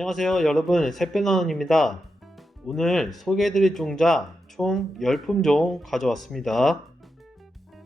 안녕하세요 여러분. 새빼너원입니다. 오늘 소개해드릴 종자 총 10품종 가져왔습니다.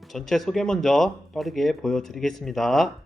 전체 소개 먼저 빠르게 보여드리겠습니다.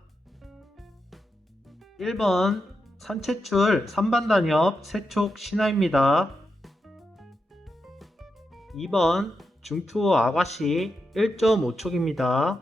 1번 산채출 3반 단엽 세촉 신화입니다. 2번 중투 아가씨 1.5촉입니다.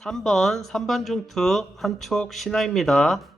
3번 3반 중투 한촉 신화입니다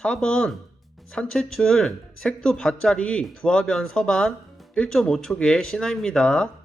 4번 산채출 색도 밭자리 두화변 서반 1.5촉의 신화입니다.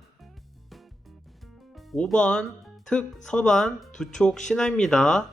5번 특 서반 두촉 신화입니다.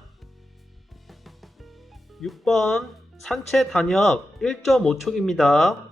6번 산채 단엽 1.5촉입니다.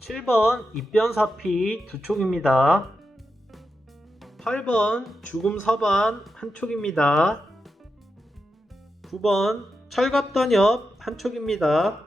7번 입변사피 두촉입니다. 8번 죽음 서반 한 촉입니다. 9번 철갑단엽 한 촉입니다.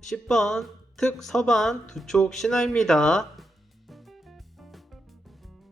10번 특 서반 두촉 신화입니다.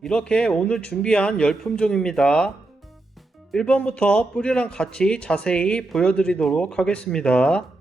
이렇게 오늘 준비한 열품종입니다. 1번부터 뿌리랑 같이 자세히 보여드리도록 하겠습니다.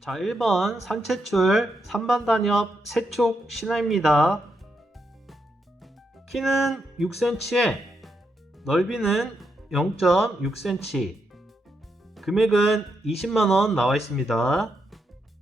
자, 1번 산채출 3반 단엽 세촉 신화입니다. 키는 6cm에 넓이는 0.6cm 금액은 20만원 나와 있습니다.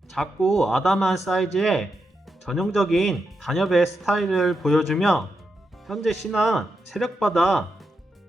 작고 아담한 사이즈의 전형적인 단엽의 스타일을 보여주며 현재 신화 세력바다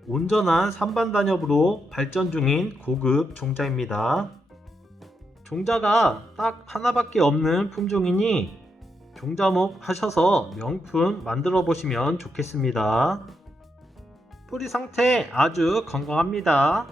온전한 산반 단엽으로 발전 중인 고급 종자입니다. 종자가 딱 하나밖에 없는 품종이니 종자목 하셔서 명품 만들어 보시면 좋겠습니다. 뿌리 상태 아주 건강합니다.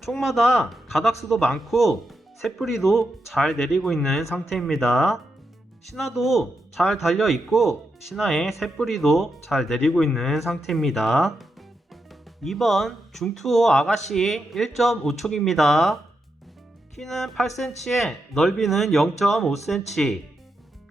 총마다 가닥수도 많고 새뿌리도 잘 내리고 있는 상태입니다. 신화도 잘 달려 있고 신화의 새뿌리도 잘 내리고 있는 상태입니다. 2번 중투호 아가씨 1.5촉입니다. 키는 8cm에 넓이는 0.5cm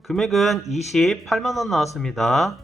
금액은 28만원 나왔습니다.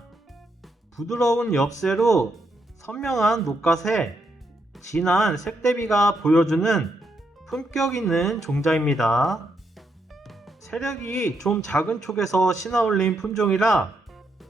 부드러운 엽새로 선명한 녹갓에 진한 색 대비가 보여주는 품격 있는 종자입니다. 세력이 좀 작은 촉에서 신화 올린 품종이라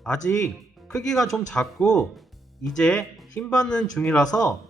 아직 크기가 좀 작고 이제 힘받는 중이라서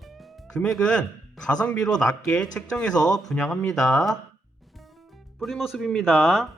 금액은 가성비로 낮게 책정해서 분양합니다. 뿌리 모습입니다.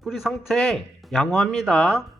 뿌리 상태 양호합니다.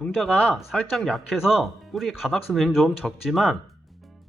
종자가 살짝 약해서 뿌리 가닥수는 좀 적지만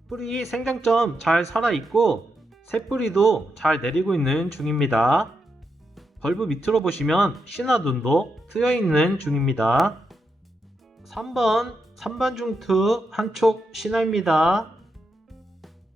뿌리 생장점 잘 살아있고 새뿌리도 잘 내리고 있는 중입니다. 벌브 밑으로 보시면 신화둔도 트여있는 중입니다. 3번 3반 중투 한촉 신화입니다.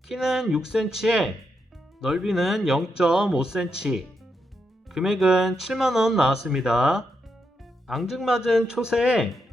키는 6cm에 넓이는 0.5cm 금액은 7만원 나왔습니다. 앙증맞은 초세에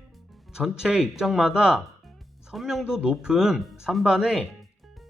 전체 입장마다 선명도 높은 3반에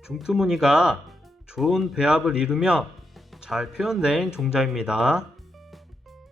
중투무늬가 좋은 배합을 이루며 잘 표현된 종자입니다.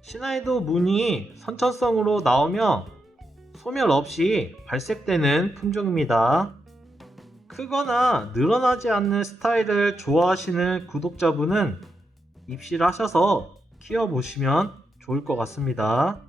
신화에도 무늬 선천성으로 나오며 소멸 없이 발색되는 품종입니다. 크거나 늘어나지 않는 스타일을 좋아하시는 구독자분은 입시를 하셔서 키워보시면 좋을 것 같습니다.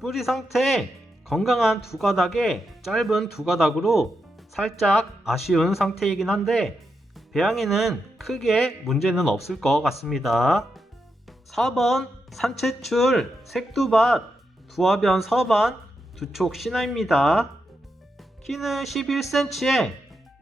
뿌리 상태 건강한 두 가닥에 짧은 두 가닥으로 살짝 아쉬운 상태이긴 한데 배양에는 크게 문제는 없을 것 같습니다. 4번 산채출 색두밭 두화변 서반 두촉 신화입니다. 키는 11cm에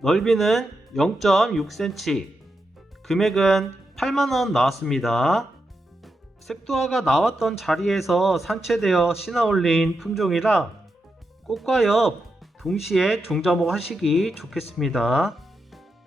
넓이는 0.6cm 금액은 8만원 나왔습니다. 색두화가 나왔던 자리에서 산채되어 신화 올린 품종이라 꽃과 옆 동시에 종자목 하시기 좋겠습니다.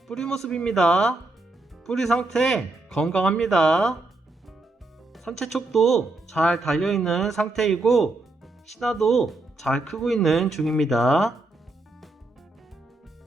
뿌리 모습입니다. 뿌리 상태 건강합니다. 산채촉도 잘 달려있는 상태이고 신화도 잘 크고 있는 중입니다.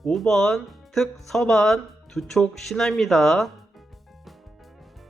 5번 특 서반 두촉 신화입니다.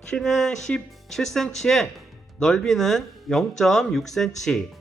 키는 17cm에 넓이는 0.6cm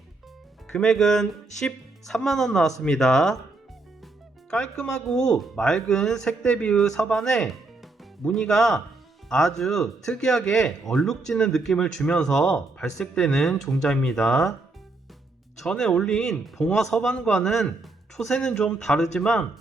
금액은 13만원 나왔습니다. 깔끔하고 맑은 색 대비의 서반에 무늬가 아주 특이하게 얼룩지는 느낌을 주면서 발색되는 종자입니다. 전에 올린 봉화 서반과는 초세는 좀 다르지만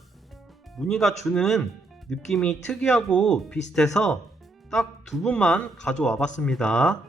무늬가 주는 느낌이 특이하고 비슷해서 딱 두 분만 가져와 봤습니다.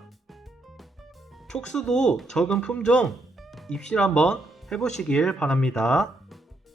촉수도 적은 품종 입실 한번 해보시길 바랍니다.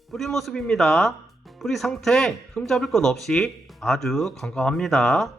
뿌리 모습입니다. 뿌리 상태 흠잡을 것 없이 아주 건강합니다.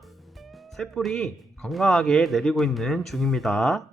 새뿌리 건강하게 내리고 있는 중입니다.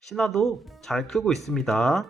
신화도 잘 크고 있습니다.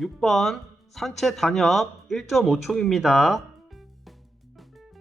6번 산채 단엽 1.5촉입니다.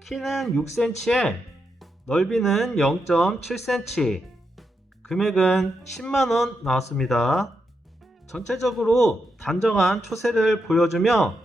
키는 6cm에 넓이는 0.7cm, 금액은 10만원 나왔습니다. 전체적으로 단정한 초세를 보여주며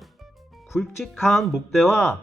굵직한 목대와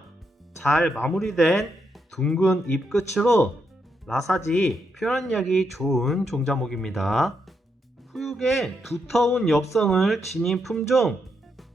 잘 마무리된 둥근 잎 끝으로 라사지 표현력이 좋은 종자목입니다. 후육에 두터운 엽성을 지닌 품종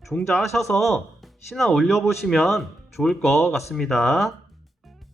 종자하셔서 신화 올려보시면 좋을 것 같습니다.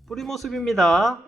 뿌리 모습입니다.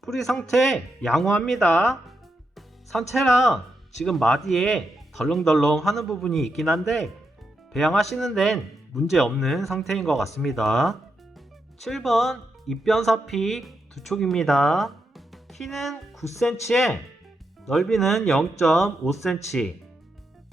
뿌리 상태 양호합니다. 산채라 지금 마디에 덜렁덜렁 하는 부분이 있긴 한데 배양하시는 데는 문제 없는 상태인 것 같습니다. 7번 입변사피 두 촉입니다. 키는 9cm에 넓이는 0.5cm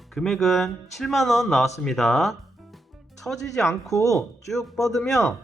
금액은 7만원 나왔습니다. 처지지 않고 쭉 뻗으며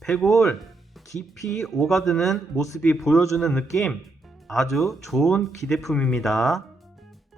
배골 깊이 오가드는 모습이 보여주는 느낌 아주 좋은 기대품입니다.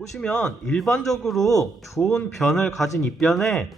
보시면 일반적으로 좋은 변을 가진 입변에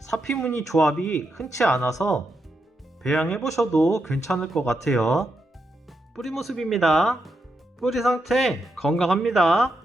사피무늬 조합이 흔치 않아서 배양해 보셔도 괜찮을 것 같아요. 뿌리 모습입니다. 뿌리 상태 건강합니다.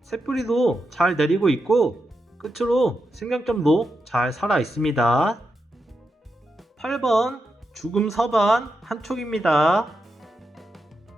새뿌리도 잘 내리고 있고 끝으로 생장점도 잘 살아 있습니다. 8번 죽음 서반 한 촉입니다.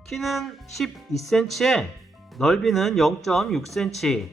키는 12cm에 넓이는 0.6cm,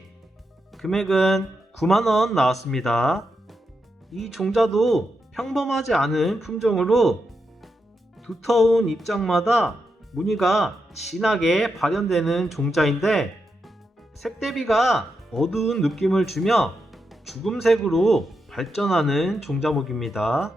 금액은 9만원 나왔습니다. 이 종자도 평범하지 않은 품종으로 두터운 입장마다 무늬가 진하게 발현되는 종자인데 색 대비가 어두운 느낌을 주며 죽음색으로 발전하는 종자목입니다.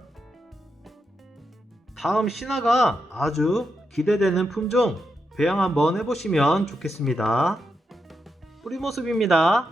다음 신화가 아주 기대되는 품종 배양 한번 해보시면 좋겠습니다. 뿌리 모습입니다.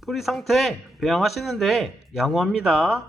뿌리 상태 배양하시는데 양호합니다.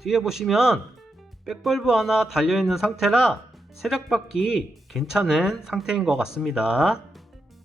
뒤에 보시면 백벌브 하나 달려있는 상태라 세력받기 괜찮은 상태인 것 같습니다.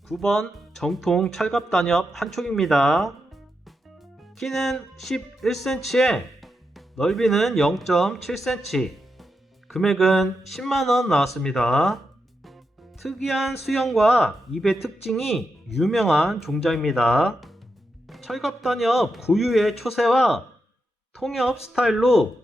9번 정통 철갑 단엽 한 촉입니다. 키는 11cm에 넓이는 0.7cm, 금액은 10만원 나왔습니다. 특이한 수영과 입의 특징이 유명한 종자입니다. 철갑단엽 고유의 초세와 통엽 스타일로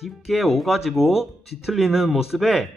깊게 오가지고 뒤틀리는 모습에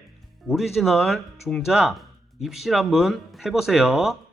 오리지널 종자 입실 한번 해보세요.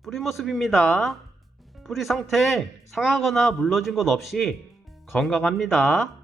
뿌리 모습입니다. 뿌리 상태 상하거나 물러진 것 없이 건강합니다.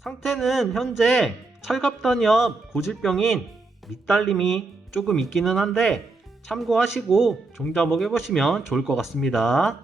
상태는 현재 철갑단엽 고질병인 밑달림이 조금 있기는 한데 참고하시고 종자목 해보시면 좋을 것 같습니다.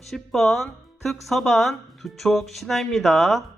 10번 특서반 두촉 신화입니다.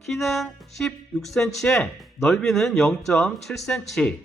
키는 16cm에 넓이는 0.7cm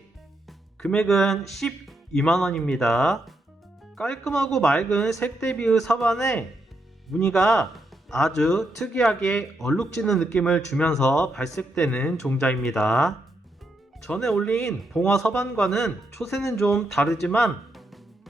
금액은 12만원입니다. 깔끔하고 맑은 색 대비의 서반에 무늬가 아주 특이하게 얼룩지는 느낌을 주면서 발색되는 종자입니다. 전에 올린 봉화 서반과는 초세는 좀 다르지만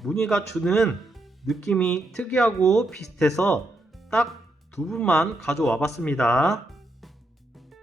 무늬가 주는 느낌이 특이하고 비슷해서 딱 두 분만 가져와 봤습니다.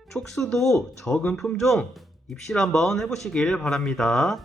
촉수도 적은 품종 입실 한번 해보시길 바랍니다.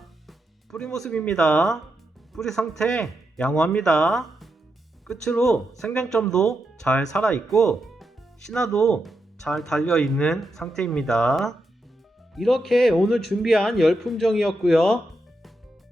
뿌리 모습입니다. 뿌리 상태 양호합니다. 끝으로 생장점도 잘 살아있고 신화도 잘 달려있는 상태입니다. 이렇게 오늘 준비한 열품종이었고요.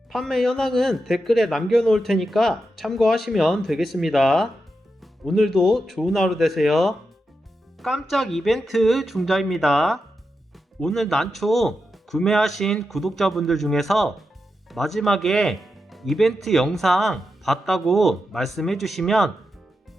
판매 현황은 댓글에 남겨놓을 테니까 참고하시면 되겠습니다. 오늘도 좋은 하루 되세요. 깜짝 이벤트 중자입니다. 오늘 난초 구매하신 구독자분들 중에서 마지막에 이벤트 영상 봤다고 말씀해 주시면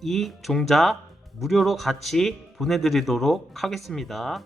이 종자 무료로 같이 보내드리도록 하겠습니다.